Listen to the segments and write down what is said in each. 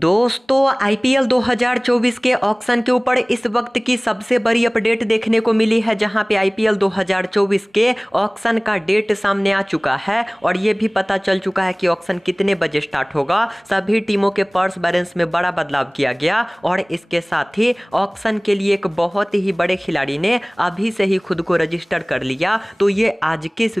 दोस्तों, आईपीएल 2024 के ऑक्शन के ऊपर इस वक्त की सबसे बड़ी अपडेट देखने को मिली है, जहाँ पे आईपीएल 2024 के ऑक्शन का डेट सामने आ चुका है और ये भी पता चल चुका है कि ऑक्शन कितने बजे स्टार्ट होगा। सभी टीमों के पर्स बैलेंस में बड़ा बदलाव किया गया और इसके साथ ही ऑक्शन के लिए एक बहुत ही बड़े खिलाड़ी ने अभी से ही खुद को रजिस्टर कर लिया। तो ये आज के इस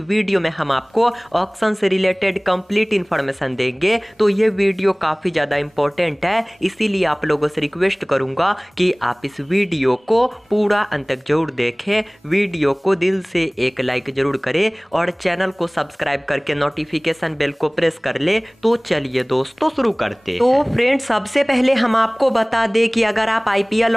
वीडियो में हम आपको ऑक्शन से रिलेटेड कंप्लीट इन्फॉर्मेशन देंगे। तो ये वीडियो काफ़ी ज़्यादा इंपॉर्टेंट कंटेंट है इसीलिए आप लोगों से रिक्वेस्ट करूँगा कि आप इस वीडियो को पूरा अंत तक ज़रूर देखें। वीडियो को दिल से एक लाइक ज़रूर करें और चैनल को सब्सक्राइब करके नोटिफिकेशन बेल को प्रेस कर ले। तो चलिए दोस्तों शुरू करते तो फ्रेंड सबसे पहले हम आपको बता दें कि अगर आप आईपीएल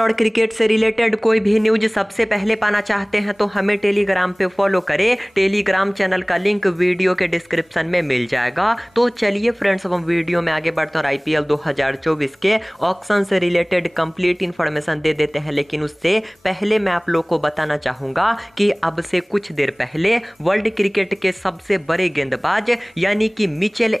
और क्रिकेट से रिलेटेड कोई भी न्यूज़ सबसे पहले पाना चाहते हैं तो हमें टेलीग्राम पे फॉलो करें। टेलीग्राम चैनल का लिंक वीडियो के डिस्क्रिप्शन में मिल जाएगा। तो चलिए फ्रेंड्स अब हम वीडियो में आगे बढ़ते हैं आईपीएल 2024 के ऑक्शन से रिलेटेड कंप्लीट इन्फॉर्मेशन दे देते हैं, लेकिन उससे पहले मैं आप लोग को बताना चाहूँगा कि अब से कुछ देर पहले वर्ल्ड क्रिकेट के सबसे बड़े गेंदबाज, यानी कि मिचेल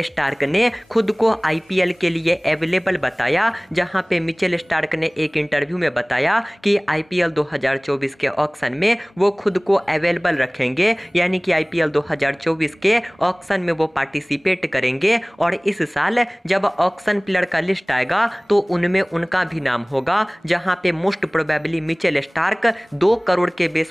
स्टार्क ने खुद को आईपीएल के लिए अवेलेबल बताया, जहाँ पे मिचेल स्टार्क ने एक इंटरव्यू में बताया कि आईपीएल 2024 के ऑक्शन में वो खुद को अवेलेबल रखेंगे, यानी कि आईपीएल 2024 के ऑक्शन में वो पार्टिसिपेट करेंगे, और इस साल जब ऑक्शन प्लेयर का लिस्ट आएगा तो उनमें उनका भी नाम होगा, जहाँ पे मोस्ट प्रोबेबली मिचेल स्टार्क दो करोड़ के बेस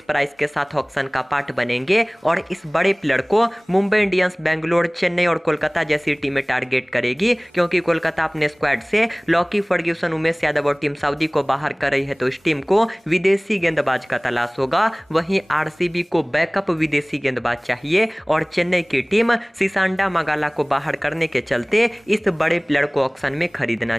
प्राइस के साथ ऑक्शन का पार्ट बनेंगे और इस बड़े प्लेयर को मुंबई इंडियंस बेंगलोर चेन्नई और कोलकाता जैसी टीमें टारगेट करेगी, क्योंकि कोलकाता अपने स्क्वाड से लॉकी फर्ग्यूसन उमेश यादव और टीम सऊदी को बाहर कर रही है तो इस टीम को विदेशी गेंदबाज का तलाश होगा। वहीं आरसीबी को बैकअप विदेशी गेंदबाज चाहिए और चेन्नई की टीम सिसांडा मगाला को बाहर करने के चलते इस बड़े प्लेयर को ऑक्शन में खरीदना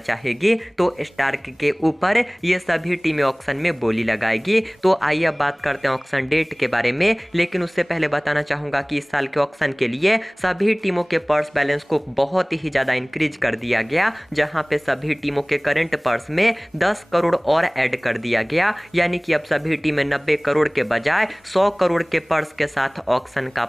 चाहेगी तो स्टार्क के ऊपर ये सभी टीमें ऑक्शन में बोली लगाएगी। तो आइए अब बात करते हैं ऑक्शन डेट के बारे में, लेकिन उससे पहले बताना चाहूँगा कि इस साल के ऑक्शन के लिए सभी टीमों के पर्स बैलेंस को बहुत ही ज़्यादा इंक्रीज कर दिया गया, जहाँ पे सभी टीमों के करंट पर्स में 10 करोड़ और ऐड कर दिया गया। यानी कि अब सभी टीमें 90 करोड़ के बजाय 100 करोड़ के पर्स के साथ ऑक्शन का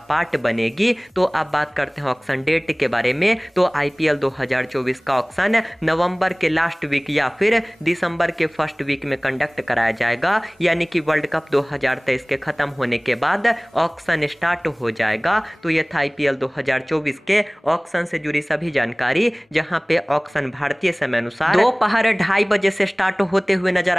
पार्ट बनेगी। तो अब बात करते हैं ऑक्शन डेट के बारे में। तो आईपीएल 2024 का ऑक्शन नवंबर के लास्ट वीक या फिर दिसंबर के फ़र्स्ट वीक में कंडक्ट कराया जाएगा, यानी कि वर्ल्ड कप 2023 के खत्म होने के बाद ऑक्शन स्टार्ट हो जाएगा। तो यह था आईपीएल 2024 के ऑक्शन से जुड़ी सभी जानकारी, जहाँ पे ऑक्शन भारतीय समय अनुसार दोपहर ढाई बजे से स्टार्ट होते हुए नज़र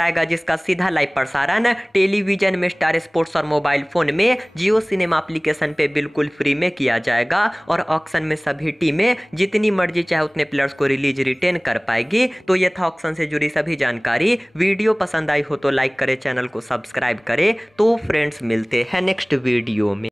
आएगा, जिसका सीधा लाइव प्रसारण टेलीविज़न में स्टार स्पोर्ट्स और मोबाइल फ़ोन में जियो सिनेमा एप्लीकेशन पे बिल्कुल फ्री में किया जाएगा। और ऑक्शन में सभी टीमें जितनी मर्ज़ी चाहे उतने प्लेयर्स को रिलीज़ रिटेन कर पाएगी। तो यह था ऑक्शन से जुड़ी सभी जानकारी। वीडियो पसंद आई हो तो लाइक करें चैनल को सब्सक्राइब करें। तो फ्रेंड्स मिलते हैं नेक्स्ट वीडियो में।